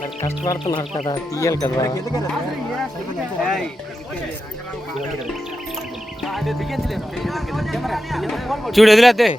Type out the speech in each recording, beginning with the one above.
మరి కష్టపడుతున్నారు కదా తీయాలి కదా. చూడు వదిలేద్దే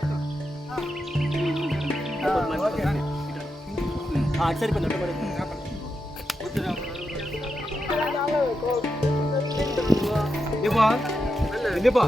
వెళ్ళిపో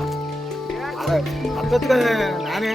అర్థం నానే.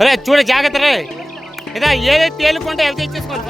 రే చూడ జాగ్రత్త రే. ఇదా ఏదైతే తేలుకుంటే అవి తెచ్చేసుకోండి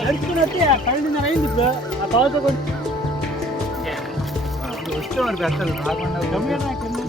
రాకుండా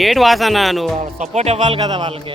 ఏడు వాసన నువ్వు సపోర్ట్ ఇవ్వాలి కదా వాళ్ళకి.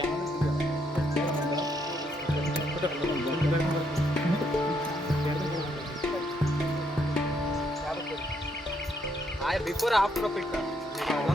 బిఫోర్ ఆఫ్టర్ పెట్టా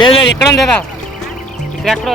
లేదు లేదు ఎక్కడ ఉంది కదా. ఇక్కడ ఎక్కడ.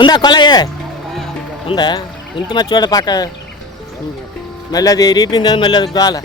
ఉందా కొలయే? ఉందా? ఉంటే మరి చూడ పక్క. మళ్ళీ అది ఇరిపింది మళ్ళీ అది గోల.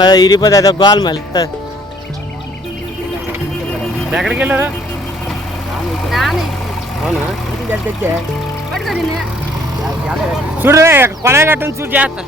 మళ్ళీ ఇరిపోతే అది గోల మళ్ళీ. ఎక్కడికి వెళ్ళారు? అవునా? చూడరే కొలయ కట్టను చూడు చేస్తా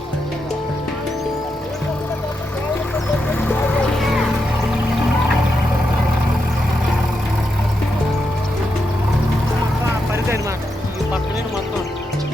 మొత్తం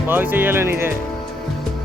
బాగు చేయాలని ఇదే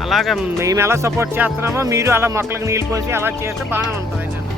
అలాగా మేము ఎలా సపోర్ట్ చేస్తున్నామో మీరు అలా మొక్కలకు నీళ్ళు పోసి అలా చేస్తే బాగానే ఉంటుంది నేను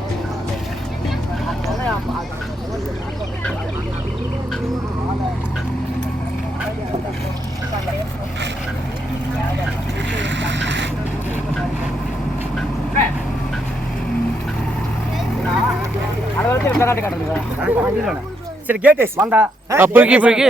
సరే గేట్ వేసి. వంద. అప్పటికి ఇప్పటికి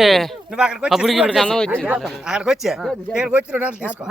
నువ్వు అక్కడికి వచ్చి అప్పటికి ఇప్పటికి అన్నం వచ్చింది. అక్కడికి వచ్చి. ఇక్కడికి వచ్చి రెండు వందలు తీసుకో.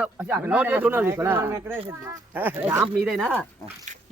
మీదైనా?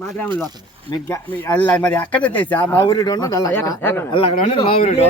మా గ్రామంలో అల్ల మరి అక్కడ తెలుసా మా అల్ల అక్కడ. మా ఊరిలో.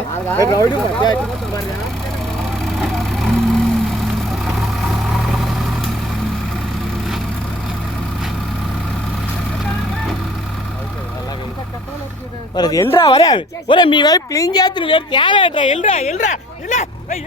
మరి. మరి వెళ్ళరా? వరే ఒరే మీ వైపు క్లీన్ చేస్తున్నారు వేరు తేవేట్రా? వెళ్ళరా? వెళ్ళరా? వెళ్ళా? ఏయ్,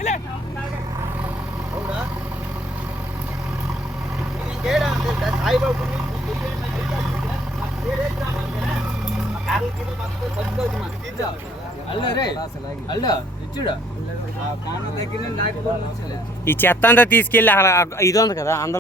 ఈ చెత్త అంతా తీసుకెళ్ళి ఇది ఉంది కదా అందరూ